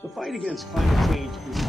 The fight against climate change is.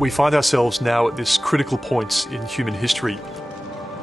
We find ourselves now at this critical point in human history.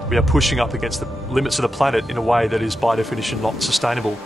We are pushing up against the limits of the planet in a way that is, by definition, not sustainable.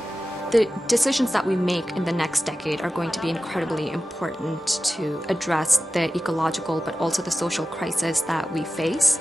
The decisions that we make in the next decade are going to be incredibly important to address the ecological but also the social crisis that we face.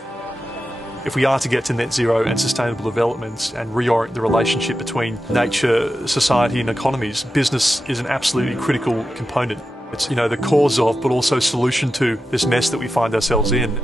If we are to get to net zero and sustainable development and reorient the relationship between nature, society, and economies, business is an absolutely critical component. It's you know the cause of, but also solution to this mess that we find ourselves in.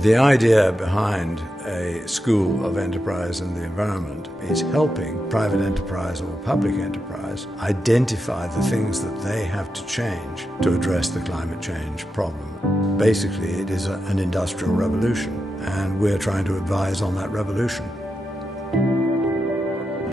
The idea behind a school of enterprise and the environment is helping private enterprise or public enterprise identify the things that they have to change to address the climate change problem. Basically, it is a, an industrial revolution, and we're trying to advise on that revolution.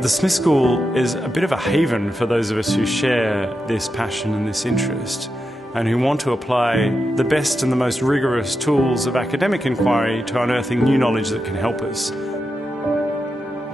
The Smith School is a bit of a haven for those of us who share this passion and this interest and who want to apply the best and the most rigorous tools of academic inquiry to unearthing new knowledge that can help us.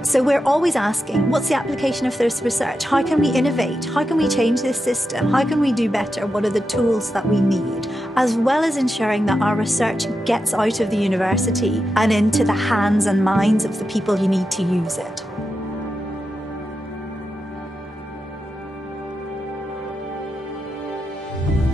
So we're always asking, what's the application of this research? How can we innovate? How can we change this system? How can we do better? What are the tools that we need? As well as ensuring that our research gets out of the university and into the hands and minds of the people who need to use it.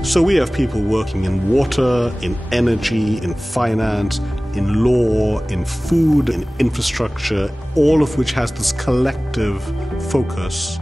So we have people working in water, in energy, in finance, in law, in food, in infrastructure, all of which has this collective focus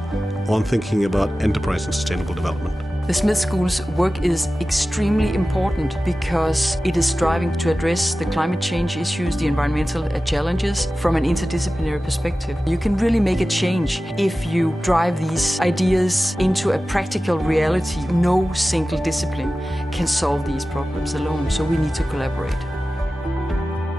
on thinking about enterprise and sustainable development. The Smith School's work is extremely important because it is striving to address the climate change issues, the environmental uh, challenges from an interdisciplinary perspective. You can really make a change if you drive these ideas into a practical reality. No single discipline can solve these problems alone, so we need to collaborate.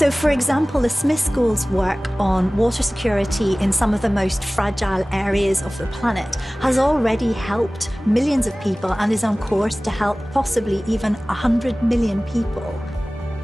So, for example, the Smith School's work on water security in some of the most fragile areas of the planet has already helped millions of people and is on course to help possibly even 100 million people.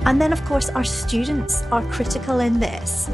And then, of course, our students are critical in this.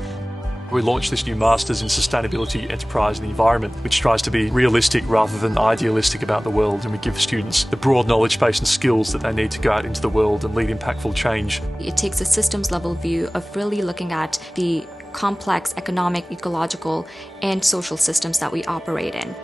We launched this new Masters in Sustainability, Enterprise and the Environment, which tries to be realistic rather than idealistic about the world, and we give students the broad knowledge base and skills that they need to go out into the world and lead impactful change. It takes a systems level view of really looking at the complex economic, ecological, and social systems that we operate in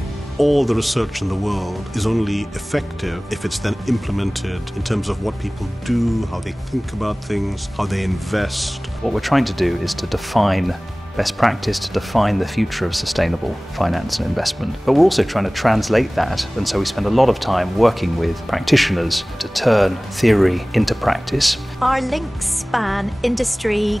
all the research in the world is only effective if it's then implemented in terms of what people do, how they think about things, how they invest. What we're trying to do is to define best practice to define the future of sustainable finance and investment. But we're also trying to translate that, and so we spend a lot of time working with practitioners to turn theory into practice. Our links span industry,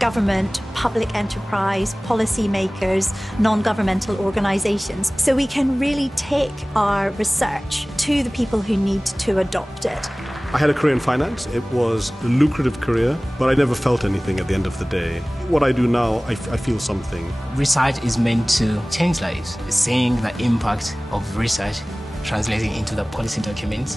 government, public enterprise, policymakers, non governmental organisations, so we can really take our research to the people who need to adopt it. I had a career in finance. It was a lucrative career, but I never felt anything at the end of the day. What I do now, I, feel something. Research is meant to change lives. Seeing the impact of research translating into the policy documents,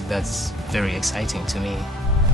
that's very exciting to me.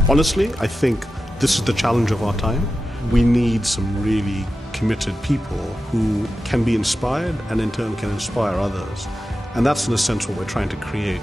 Honestly, I think this is the challenge of our time. We need some really committed people who can be inspired and in turn can inspire others. And that's in a sense what we're trying to create.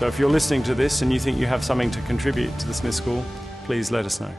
So if you're listening to this and you think you have something to contribute to the Smith School, please let us know.